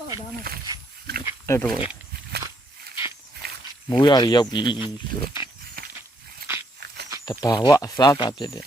ဟုတ်ဒါမှအဲ့တော့လေမိုးရတွေရောက်ပြီဆိုတော့တဘာဝအစားအသာဖြစ်တယ်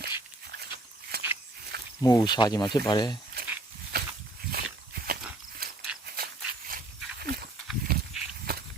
မိုးရှာခြင်းမှာဖြစ်ပါတယ်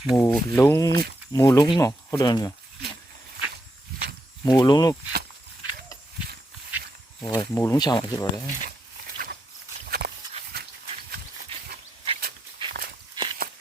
မိုးလုံးမိုးလုံးနော်ဟုတ်တယ်နော်မိုးလုံးလို့ဟိုမိုးလုံးရှာမှာဖြစ်ပါတယ်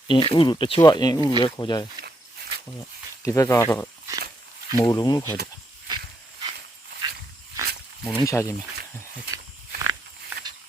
အင်းဥလို့တချို့ကအင်းဥလို့လည်းခေါ်ကြတယ်ဟိုတော့ဒီဘက်ကတော့မိုးလုံးလို့ခေါ်တယ်မိုးလုံးရှာခြင်းပဲ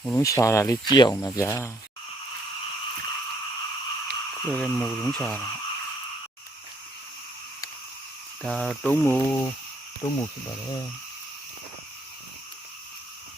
မိုးလုံးရှာတာလေးကြည့်အောင်ပါဗျာကိုယ်လည်းမိုးလုံးရှာတာဒါတုံးမိုးတုံးမိုးဖြစ်ပါတယ်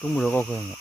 တုံးမိုးတော့ကောက်ခဲ့မှာ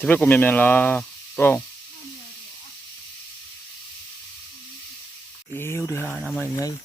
ဒီဘက်ကိုမြင်မြန်လားကောင်းအေးဟုတ်တယ်ဟာနာမည်အများကြီး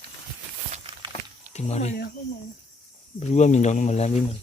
ဒီမှာလေးဟုတ်မှာဘလူးကမြင်တော့မလမ်းပေးမယ်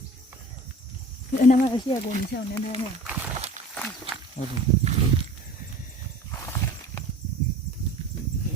အဲ့နာမအရှိရကုန်ချောင်းနေနေနေဟုတ်တယ်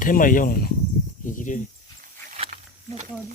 ထဲမှာရောက်နေနော်ကြီးကြီးလေးမပေါ်တ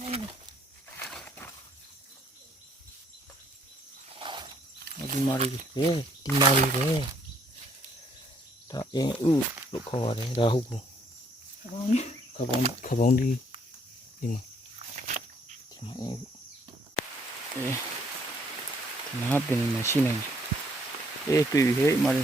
ဒီမှာလေးပဲဒီမှာလေးပဲဒါအင်းဥလို့ခေါ်ရတယ်ဒါဟုတ်ဘူးဘောင်းခပောင်းခပောင်းဒီဒီမှာဒီမှာအဲအဲဒီမှာပင်မရှိနိုင်ဘူးအေးတွေ့ပြီဟဲ့မာရီ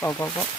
ကောက်ကောက်ကောက်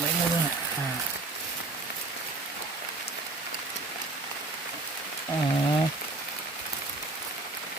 မင်းလည်းအာမင်းမ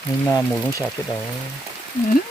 မလုံးရှာဖြစ်တော့ဟမ်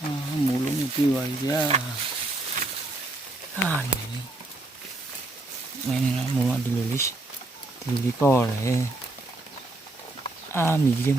အာမလုံးပြပါကြဟာနေမင်းကမမဒီလိုလေးဒီလိုလေးပေါ်တယ်အာမြည်တယ်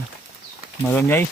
မတော်မြိုင်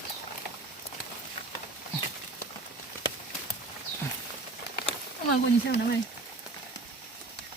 အမကိုညချောင်းနေမယ်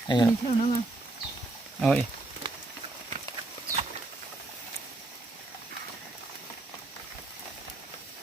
အဲ့ရညချောင်းနေမှာ ဟုတ်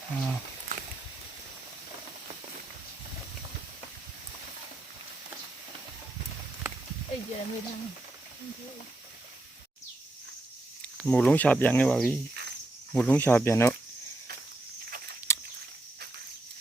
အေးအာအဲ့ကြရမေးထားမှာမူလုံးရှာပြန်ခဲ့ပါပြီမူလုံးရှာပြန်တော့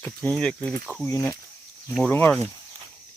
ကပြင်းရွက်ကလေးတစ်ခုရင်းနဲ့မူလုံးကတော့နေ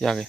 ရခဲ့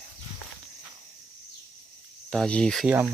ဒါရီဖေးအမ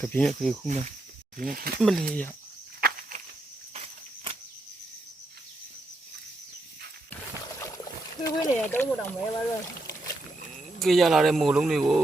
ကပြင်းရွက်ကလေးခုနဲ့ပြင်းမလေးရ ခွေးခွေးနေတော့မတော့မဲပါတော့ကြရလာတဲ့မူလုံးတွေကို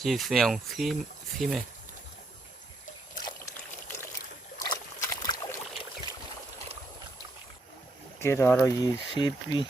ရေစင်အောင်ဖေးဖေးမယ်ကဲတော့ရေဖေးပြီး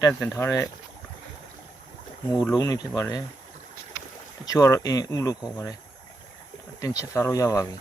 တက်စင်ထားတဲ့ငိုလုံးတွေဖြစ်ပါတယ်တချို့ကတော့အင်းဥလို့ခေါ်ပါတယ်အတင်ချက်စားလို့ရပါပြီ